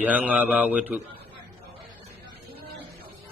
ယဟန်၅ပါးဝိထု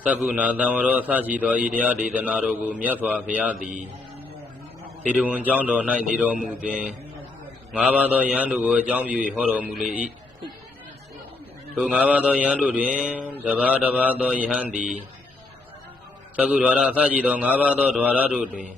သက္ကုဏသံဝရောအစရှိသောဤတရားဒေသနာတို့ကိုမြတ်စွာဘုရားသည်သေတဝန်ကျောင်းတော်၌နေတော်မူသည်ငါးပါးသောယဟန်တို့ကိုအကြောင်းပြု၍ဟောတော်မူလေ၏ထိုငါးပါးသောယဟန်တို့တွင်တပါးတပါးသောယဟန်သည်သက္ကုဒ္ဒရာအစရှိသောငါးပါးသောဒွါရတို့တွင်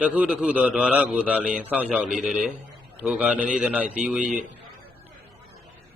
တခုတခုသောဒွါရကိုသာလျှင်စောင့်ရှောက်လေတဲ့ထိုကာတနေ့၌စည်းဝေး၍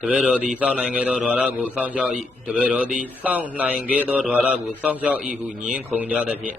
တပည့်တော်သည်စောင့်နိုင်ခဲ့သောဒွါရကိုစောင့်ရှောက်၏တပည့်တော်သည်စောင့်နိုင်ခဲ့သောဒွါရကိုစောင့်ရှောက်၏ဟုညင်းခုန်ကြသဖြင့်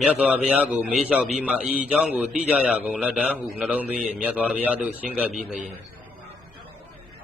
မြတ်စွာဘုရားကိုမေးလျှောက်ပြီးမှဤအကြောင်းကိုသိကြရကုန်လက်တန်းဟုနှလုံးသွင်း၍မြတ်စွာဘုရားတို့ရှင်းကပ်ပြီးလျင်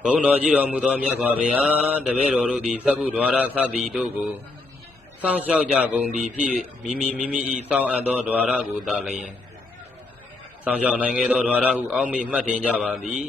ဘုန်းတော်ကြည်တော်မူသောမြတ်စွာဘုရားတပည့်တော်တို့သည်သဗ္ဗုဒ္ဓဝါရသတိတို့ကိုစောင့်ရှောက်ကြကုန်သည်ဖြစ်၍မိမိမိမိ၏စောင့်အပ်သောဒွါရကိုသာလျင်စောင့်ရှောက်နိုင်ခဲ့သောဒွါရဟုအောက်မေ့မှတ်တင်ကြပါသည်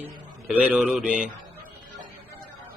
တပည့်တော်တို့တွင်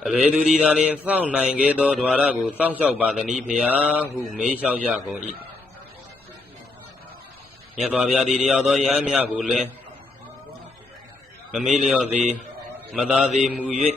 အဘယ်သူသည်သာလျှင်စောင့်နိုင်ခဲ့သောဒွါရကိုစောင့်ရှောက်ပါသနည်းဖျားဟုမေးလျှောက်ကြကုန်၏မြတ်စွာဘုရားသည်တရားတော်ယဟန်များကိုလည်းမမေးလျော့သေးမသာသေးမူ၍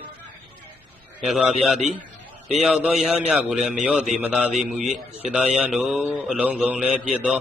မြတ်စွာဘုရားသည်တရားတော်ယဟန်များကိုလည်းမလျော့သေးမသာသေးမူ၍ရှစ်သားယဟန်တို့အလုံးစုံလည်းဖြစ်သော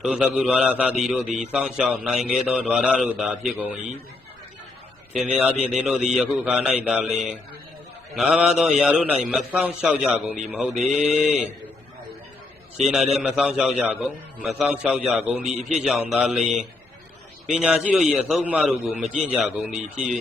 ထိုသကုဒ္ဒရာသတိတို့သည်စောင့်ရှောက်နိုင်ခဲ့သောဒွါရတို့သာဖြစ်ကုန်၏သင်္ကေအပြင်သင်တို့သည်ယခုအခါ၌သာလျှင် ငါးပါးသောအရာတို့၌မဆောင်လျှောက်ကြကုန်သည်မဟုတ်သေးရှင်း၌လည်းမဆောင်လျှောက်ကြကုန်မဆောင်လျှောက်ကြကုန်သည်အဖြစ်ကြောင့်သာလျှင်ပညာရှိတို့၏အသုံးအမတို့ကိုမကျင့်ကြကုန်သည်ဖြစ်၍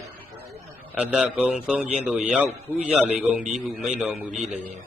အသက်ကုံဆုံးခြင်းသို့ရောက်ဖူးကြလေကုန်ပြီဟုမိန့်တော်မူပြီးလျင်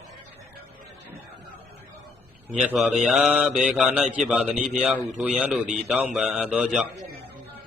မြတ်စွာဘုရားဘေခါ၌ဖြစ်ပါသနည်းဖျားဟုထိုယံတို့သည် တောင်းပန်အပ်သောကြောင့်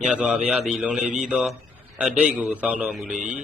မြတ်စွာဘုရားသည်လွန်လေပြီးသော အတိတ်ကိုစောင့်တော်မူလေ၏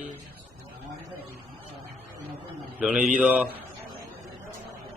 လွန်လေပြီးသော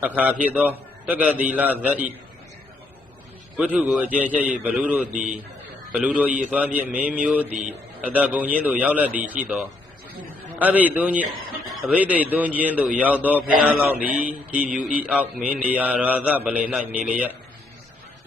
အခါဖြစ်သောတက္ကသီလဇတ်ဤဝိထုကိုအကျဉ်းချက်၍ဘလူတို့သည်ဘလူတို့၏အစွမ်းဖြင့်မင်းမျိုးသည်အတကုံချင်းသို့ရောက်လက်သည်ရှိသောအဘိသုံးချင်းအဘိဒိတ်သုံးချင်းသို့ရောက်သောဖျားလောင်းသည်ထီဖြူဤအောက်မင်းနေရာရာသပလင်၌နေလျက်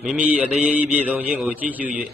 မိမိအတရေဤပြည်ဆုံးခြင်းကိုကြည့်ရှု၍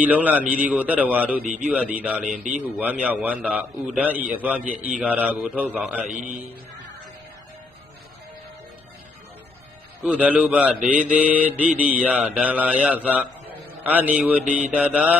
ဤလုံးလာမြည်ဒီကိုတတ္တဝါတို့သည်ပြုအပ်သည်သာလျှင်ဒီဟုဝမ်းမြောက်ဝမ်းသာဥဒန်းဤအစွမ်းဖြင့်ဤဂါရာကိုထုတ်ဆောင်အပ်၏ကုသလုပဒေသေဒိဋိယဒံလာယသအာနိဝတိတတာ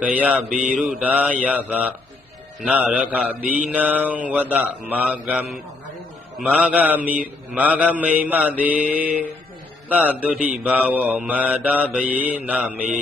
ဘယဗီရုဒာယသနရခသီနံဝတ္တမာဂံမာဂမိမာဂမိမတေသတုဋ္ဌိဘာဝောမတာဘယေနမေ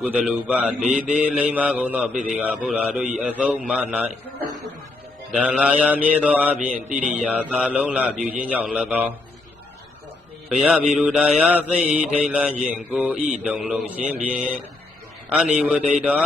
ကုသလူပဒေသေးလိမ္မာကုံသောပိသေကဘုရားတို့၏အဆုံးမ၌ဒံလာယမြေသောအပြင်တိရိယာသာလုံးလာပြုခြင်းကြောင့်၎င်းဘယဗီရုဒာယသိဤထိတ်လန်းခြင်းကိုဤတုံလုံးရှင်းဖြင့်အာနိဝတိတော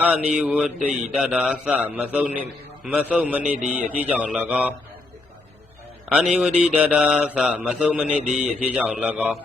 အာနိဝတိတတာသမသုတ်နှင့်မသုတ်မနစ်သည်အဖြစ်ကြောင့်၎င်းအာနိဝတိတတာသမသုတ်မနစ်သည်အဖြစ်ကြောင့်၎င်း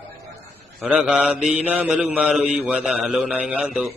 ရခာတိနမလူမာတို့ဤဝဒအလုံးနိုင်ငံသို့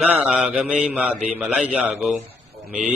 နာအာဂမိမသည်မလိုက်ကြကုန်မေ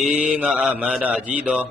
ငါအမန္တကြီးသော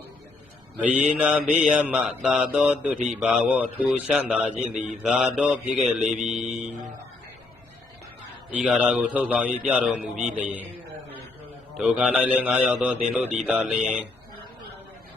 မယေနာဘေယမသာသောတုဋ္ဌိဘာဝထိုရှမ်းသာခြင်းသည်ဇာတော်ဖြစ်ခဲ့လေပြီဤကာရာကိုထုတ်ဆောင်၍ပြတော်မူပြီးလျင်ဒုက္ခ၌လည်းငါရောက်သောသင်တို့သည်သာလျင်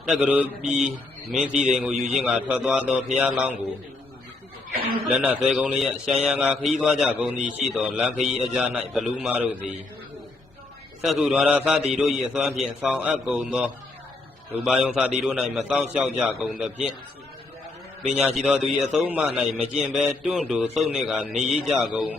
တက္ကရုပြီးမင်းစည်းတဲ့ကိုယူခြင်းကထွက်သွားသောဖျားလောင်းကို လက်နက်ဆွဲကုန်လျက်ရှမ်းရန်ကခရီးသွားကြကုန်သည်ရှိသောလန်ခရီးအကြ၌ဘလူးမားတို့သည်သက္ကုဒ္ဒရာသတိတို့၏အစွမ်းဖြင့်ဆောင်အပ်ကုန်သောရူပယုံသတိတို့၌မဆောင်လျှောက်ကြကုန်သဖြင့်ပညာရှိသောသူ၏အဆုံးအမ၌မကျင်ဘဲတွန့်တူစုပ်နှင့်ကနေရကြကုန်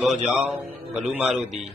သောကြောင့်ဘလူးမားတို့သည်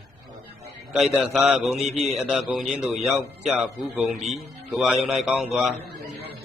ကြိုက်တဲ့စားကုန်သည်ဖြစ်အတကုံချင်းသို့ရောက်ကြဖူးကုန်ပြီးကဘာယုံ၌ကောင်းစွာ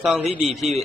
ဆောင်သီးသည်ဖြစ်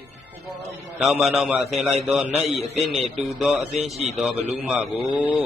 နောက်မှနောက်မှအစဉ်လိုက်သောနတ်ဤအစဉ်နှင့်တူသောအစဉ်ရှိသောဘလူးမကို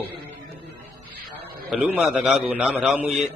ဘလူးမတကားကိုနားမထောင်မူ၍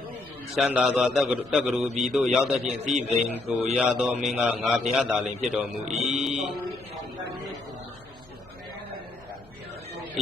ရှမ်းသာသောတက္ကတက္ကရူပြည်သို့ရောက်သဖြင့်စီစိန်ကိုရသောမင်းကငါဖျားသာလင်ဖြစ်တော်မူ၏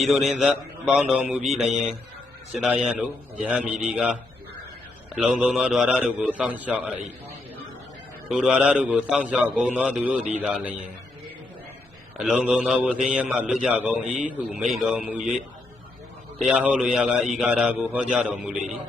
ဤသို့တွင်သက်ပေါင်းတော်မူပြီးလျင်ရှင်သာယံတို့ယဟန်မီဒီကအလုံးစုံသောဒွါရတို့ကိုစောင့်ရှောက်အပ်၏ထိုဒွါရတို့ကိုစောင့်ရှောက်ကုန်သောသူတို့သည်သာလျင် အလုံးစုံသောဝဆင်းရဲမှလွတ်ကြကုန်၏ဟုမိန့်တော်မူ၍တရားဟောလိုရာကဤကာရာကိုဟောကြားတော်မူလေ၏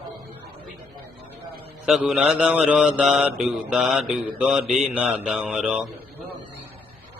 သကုဏတံဝရောသာတုသာတုသောဒိနာတံဝရော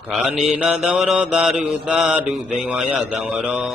ခာနိနာတံဝရောသာတုသာတုသိဝါယတံဝရော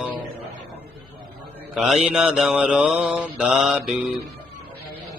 ကာယိနာတံဝရောသာတု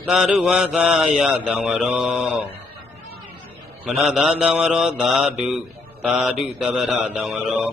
သာတုဝါသာယတံဝရောမနတာတံဝရောသာတု သာတုတပ္ပရတံဝရော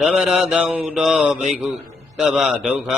တပ္ပရတံဥတောဘိက္ခုသဗ္ဗဒုက္ခ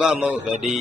ပမုခတိ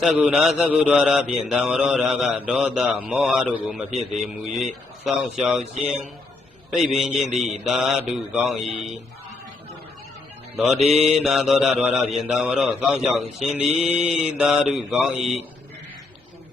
သက္ကုဏသက္ကုဒ္ဒရာဖြင့်တံဝရောရာဂဒေါသမောဟတို့ကိုမဖြစ်သေးမူ၍စောင့်ရှောက်ခြင်းပြိပင်ခြင်းသည်သာဓုကောင်း၏သောတိနာသောတာဒွါရဖြင့်တံဝရောစောင့်ရှောက်ခြင်းသည်သာဓုကောင်း၏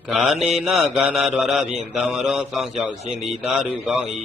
ဂာနေနဂာနာဒွါရဖြင့်တံဝရောစောင့်ရှောက်ခြင်းသည်သာဓုကောင်း၏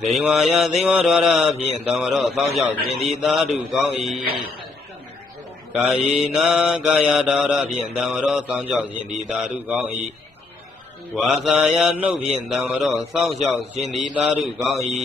ဇိဝါယဇိဝဒွါရဖြင့်တံဝရောစောင့်ရှောက်ခြင်းသည်သာဓုကောင်း၏ကာယေနာကာယဒွါရဖြင့်တံဝရောစောင့်ရှောက်ခြင်းသည်သာဓုကောင်း၏ဝါစာယနှုတ်ဖြင့်တံဝရောစောင့်ရှောက်ခြင်းသည်သာဓုကောင်း၏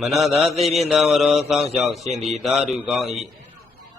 မနတာသိဖြင့်တံဝရောစောင့်ရှောက်ခြင်းသည်သာဓုကောင်း၏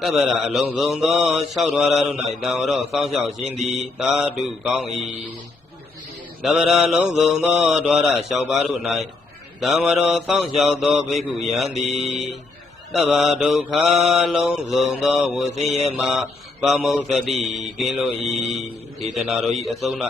တပ္ပရအလုံးစုံသော၆ဒွါရတို့၌တံဝရောစောင့်ရှောက်ခြင်းသည်သာဓုကောင်း၏တပ္ပရလုံးစုံသောဒွါရ၆ပါးတို့၌တံဝရောစောင့်ရှောက်သောဘိက္ခုယံသည်တဗ္ဗဒုက္ခလုံးစုံသောဝဆင်းရဲမှပါမုသတိကင်းလို့၏ဒေသနာတော်၏အဆုံး၌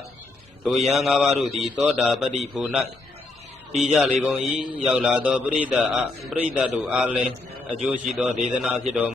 တို့ယံ၅ပါးတို့သည်သောတာပတ္တိဖို့၌တည်ကြလေကုန်၏ရောက်လာသောပရိသတ်အပရိသတ်တို့အားလည်းအကျိုးရှိသောဒေသနာဖြစ်တော်